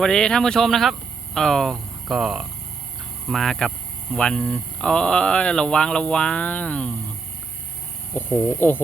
วัสดีท่านผู้ชมนะครับเออก็มากับวันโอ้ยระวังระวัง โอ้โห โอ้โห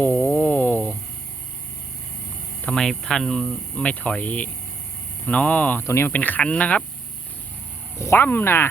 ทำไมท่านไม่ถอยเนาะตรงนี้มันเป็นคันนะครับ คว่ำนะ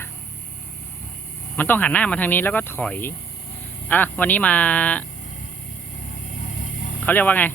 มันต้องหันหน้ามาทางนี้แล้วก็ถอย อะ วันนี้มา เขาเรียกว่าไง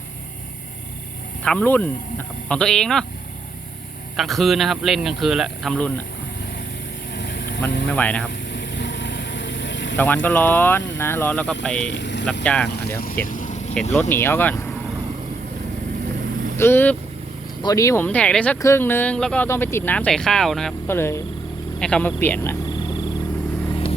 ทำรุ่นนะครับของตัวเองเนาะ กลางคืนนะครับ เล่นกลางคืนแล้วทำรุ่นมันไม่ไหวนะครับกลางวันก็ร้อนนะร้อนแล้วก็ไปรับจ้างเดี๋ยวเข็นเข็นรถหนีเขาก่อนอืบพอดีผมแท็กได้สักครึ่งนึง แล้วก็ต้องไปติดน้ำใส่ข้าวนะครับ ก็เลยให้เขามาเปลี่ยนนะ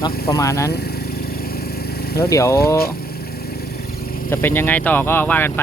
เนาะประมาณนั้น แล้วเดี๋ยว จะเป็นยังไงต่อก็ว่ากันไป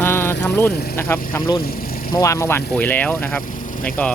นะครับอ่าทำรุ่นนะครับทำรุ่นเมื่อวานเมื่อวานปุ๋ยแล้วนะครับแล้วก็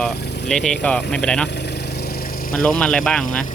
เละเทะก็ไม่เป็นไรเนาะมันล้มมันอะไรบ้างนะ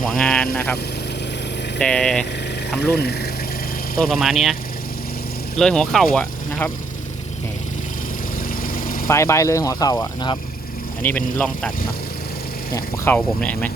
หัวงานนะครับ แต่ทำรุ่นต้นประมาณนี้นะเลยหัวเข่าอะนะครับปลายใบเลยหัวเข่าอะนะครับ อันนี้เป็นร่องตัดเนาะเนี่ยหัวเข่าผมเนี่ยเห็นไหม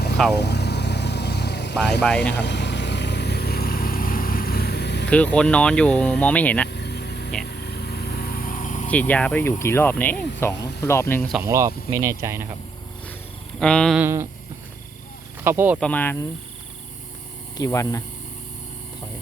หัวเข่าปลายใบนะครับ คือคนนอนอยู่มองไม่เห็นอะเนี่ยฉีดยาไปอยู่กี่รอบเนี่ยสองรอบหนึ่งสองรอบไม่แน่ใจนะครับเออข้าวโพดประมาณ กี่วันนะถอย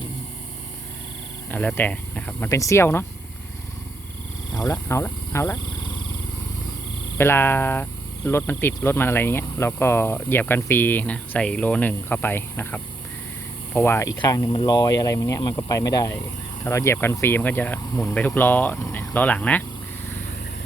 อแล้วแต่นะครับ มันเป็นเซี่ยวเนาะเอาละเอาละเอาละเวลารถมันติดรถมันอะไรเงี้ยเราก็เหยียบกันฟรีนะใส่โลหนึ่งเข้าไปนะครับ ราะว่าอีกข้างหนึงมันลอยอะไรมันเนี้ยมันก็ไปไม่ได้ ถ้าเราเหยียบกันฟรีมันก็จะหมุนไปทุกล้อล้อหลังนะ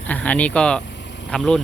อะอันนี้ก็ทำรุ่น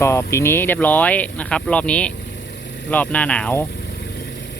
ก็ปีนี้เรียบร้อยนะครับ รอบนี้รอบหน้าหนาว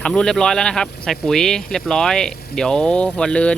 ทำรุ่นเรียบร้อยแล้วนะครับ ใส่ปุ๋ยเรียบร้อย เดี๋ยววันเลือน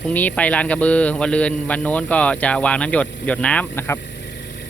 พรุ่งนี้ไปลานกระบือวันเลือนวันโน้นก็จะวางน้ำหยดหยดน้ำนะครับ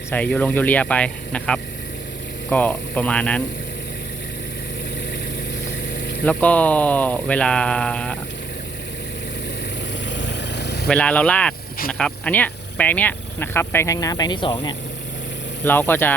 ใส่ยูลงยูเรียไปนะครับ ก็ประมาณนั้น แล้วก็เวลา เวลาเราลาดนะครับ อันเนี้ยแปลงเนี้ยนะครับแปลงแทงน้ำแปลงที่สองเนี่ยเราก็จะ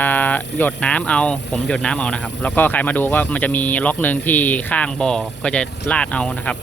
หยดน้ำเอา ผมหยดน้ำเอานะครับ แล้วก็ใครมาดูก็มันจะมีล็อกหนึ่งที่ข้างบ่อก็จะลาดเอานะครับ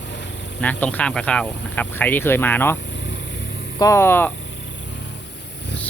นะตรงข้ามกับข้าวนะครับ ใครที่เคยมาเนาะก็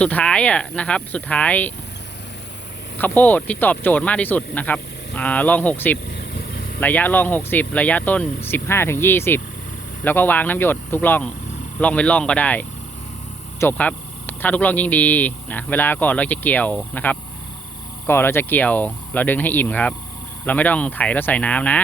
สุดท้ายอะนะครับ สุดท้ายข้าวโพดที่ตอบโจทย์มากที่สุดนะครับอ่าลองหกสิบ ระยะร่อง 60 ระยะต้น 15ถึง20 แล้วก็วางน้ำหยดทุกร่องร่องเป็นร่องก็ได้ จบครับ ถ้าทุกร่องยิ่งดีนะเวลาก่อนเราจะเกี่ยวนะครับก่อนเราจะเกี่ยวเราดึงให้อิ่มครับ เราไม่ต้องไถแล้วใส่น้ำนะ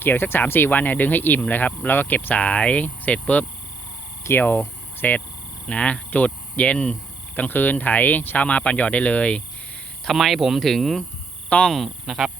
เกี่ยวสัก3-4วันเนี่ยดึงให้อิ่มเลยครับ แล้วก็เก็บสายเสร็จปุ๊บเกี่ยวเสร็จนะ จุดเย็นกลางคืนไถเช้ามาปั่นหยอดได้เลยทำไมผมถึงต้องนะครับ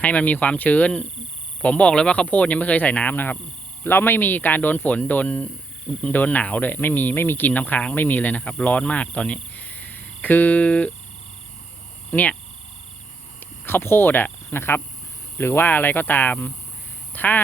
ให้มันมีความชื้น ผมบอกเลยว่าข้าวโพดยังไม่เคยใส่น้ำนะครับ เราไม่มีการโดนฝนโดนโดนหนาวด้วย ไม่มีไม่มีกินน้ำค้างไม่มีเลยนะครับ ร้อนมากตอนนี้ คือ เนี่ยข้าวโพดอะนะครับ หรือว่าอะไรก็ตาม ถ้า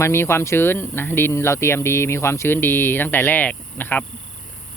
มันมีความชื้นนะดินเราเตรียมดี มีความชื้นดีตั้งแต่แรกนะครับ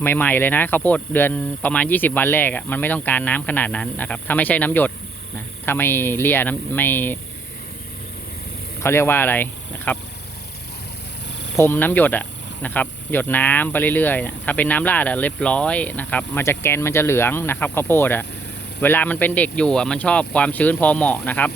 ใหม่ ๆ เลยนะข้าวโพดเดือนประมาณ 20 วันแรกอะ่ะมันไม่ต้องการน้ำขนาดนั้นนะครับ ถ้าไม่ใช่น้ำหยดนะถ้าไม่เลียน้ำไม่เขาเรียกว่าอะไรนะครับพรมน้ำหยดอะ่ะนะครับ หยดน้ำไปเรื่อยๆนะถ้าเป็นน้ำราดอะ่ะเรียบร้อยนะครับ มันจะแกนมันจะเหลืองนะครับข้าวโพดอะ่ะเวลามันเป็นเด็กอยู่อะมันชอบความชื้นพอเหมาะนะครับ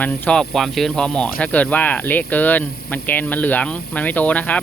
มันชอบความชื้นพอเหมาะ ถ้าเกิดว่าเละเกิน มันแกนมันเหลืองมันไม่โตนะครับ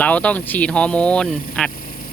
เราต้องฉีดฮอร์โมน อัด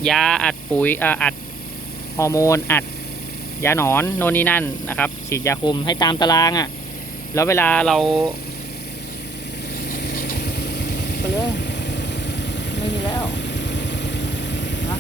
ยาอัดปุ๋ยอัดฮอร์โมน อัดยาหนอนโน่นนี่นั่นนะครับ ฉีดยาคุมให้ตามตารางอะ่ะ แล้วเวลาเราไปเลยไม่มีแล้วนะ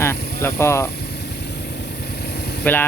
อะ แล้วก็ เวลา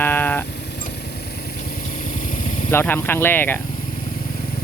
เราทำครั้งแรกอะ่ะ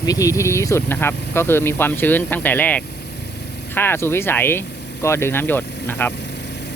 วิธีที่ดีที่สุดนะครับ ก็คือมีความชื้นตั้งแต่แรก ถ้าสูบวิสัยก็ดึงน้ำหยดนะครับ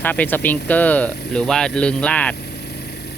ถ้าเป็นสปริงเกอร์ หรือว่าลึงลาด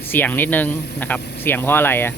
เสี่ยงนิดนึงนะครับ เสี่ยงเพราะอะไรอะ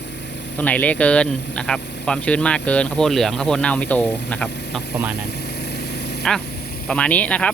ตรงไหนเละเกินนะครับ ความชื้นมากเกินข้าวโพดเหลืองข้าวโพดเน่าไม่โตนะครับเนาะประมาณนั้นอ้าวประมาณนี้นะครับ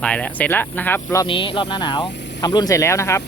ไปแล้วเสร็จแล้วนะครับ รอบนี้รอบหน้าหนาวทำรุ่นเสร็จแล้วนะครับ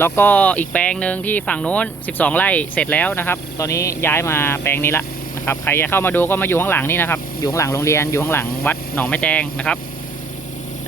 แล้วก็อีกแปลงหนึ่งที่ฝั่งโน้น 12 ไร่เสร็จแล้วนะครับ ตอนนี้ย้ายมาแปลงนี้ละนะครับใครจะเข้ามาดูก็มาอยู่ข้างหลังนี่นะครับ อยู่ข้างหลังโรงเรียนอยู่ข้างหลังวัดหนองแม่แจงนะครับ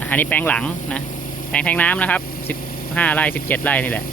อันนี้แปลงหลังนะแปลงแทงน้ำนะครับ 15 ไร่ 17 ไร่นี่แหละ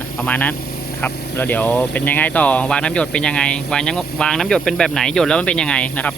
นะประมาณนั้นนะครับแล้วเดี๋ยวเป็นยังไงต่อวางน้ำหยดเป็นยังไง วางยังวางน้ำหยดเป็นแบบไหนหยดแล้วมันเป็นยังไงนะครับ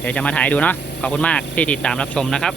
เดี๋ยวจะมาถ่ายดูเนาะขอบคุณมากที่ติดตามรับชมนะครับ